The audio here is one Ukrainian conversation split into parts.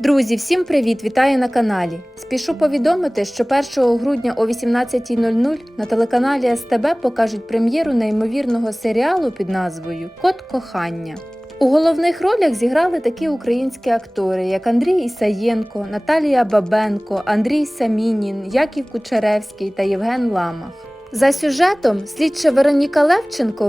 Друзі, всім привіт! Вітаю на каналі. Спішу повідомити, що 1 грудня о 18.00 на телеканалі СТБ покажуть прем'єру неймовірного серіалу під назвою Код кохання. У головних ролях зіграли такі українські актори, як Андрій Ісаєнко, Наталія Бабенко, Андрій Самінін, Яків Кучеревський та Євген Ламах. За сюжетом слідча Вероніка Левченко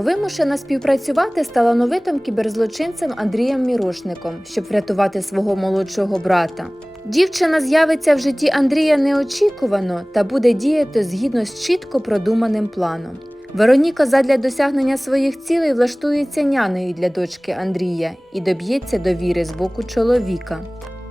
вимушена співпрацювати з талановитим кіберзлочинцем Андрієм Мірошником, щоб врятувати свого молодшого брата. Дівчина з'явиться в житті Андрія неочікувано та буде діяти згідно з чітко продуманим планом. Вероніка задля досягнення своїх цілей влаштується нянею для дочки Андрія і доб'ється довіри з боку чоловіка.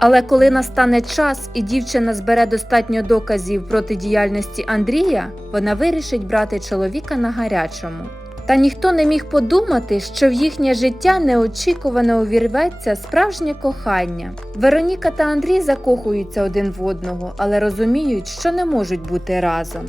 Але коли настане час і дівчина збере достатньо доказів проти діяльності Андрія, вона вирішить брати чоловіка на гарячому. Та ніхто не міг подумати, що в їхнє життя неочікувано увірветься справжнє кохання. Вероніка та Андрій закохуються один в одного, але розуміють, що не можуть бути разом.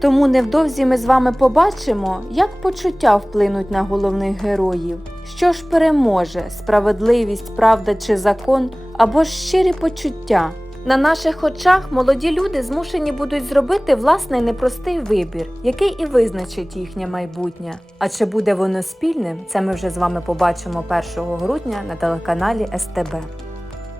Тому невдовзі ми з вами побачимо, як почуття вплинуть на головних героїв. Що ж переможе справедливість, правда чи закон або ж щирі почуття. На наших очах молоді люди змушені будуть зробити власний непростий вибір, який і визначить їхнє майбутнє. А чи буде воно спільним, це ми вже з вами побачимо 1 грудня на телеканалі СТБ.